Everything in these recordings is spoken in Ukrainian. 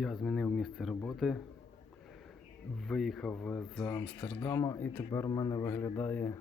Я змінив місце роботи, виїхав з Амстердама і тепер у мене виглядає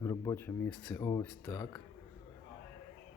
робоче місце ось так.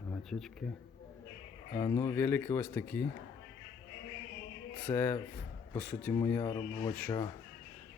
Гачечки. Ну, велики ось такі. Це, по суті, моя робоча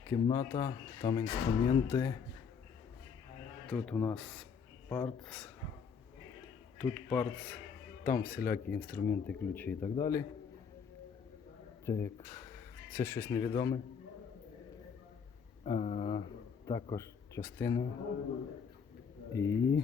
кімната, там інструменти. Тут у нас партс, тут партс, там всілякі інструменти, ключі і так далі. Так, це щось невідоме. А, також частини. І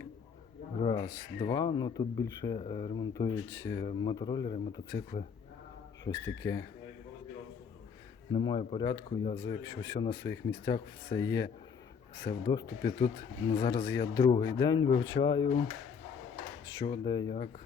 раз, два. Ну тут більше е, ремонтують е, моторолери, мотоцикли, щось таке. Немає порядку, я звик, що все на своїх місцях, все є, все в доступі. Тут ну, зараз я другий день вивчаю, що де, як.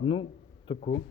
Ну, таку